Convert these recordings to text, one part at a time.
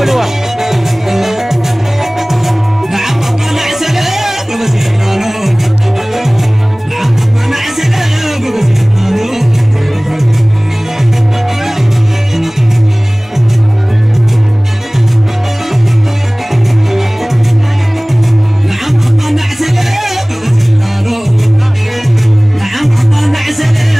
keluar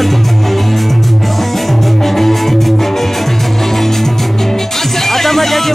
阿三，阿三，你听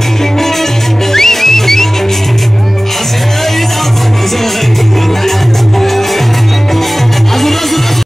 不？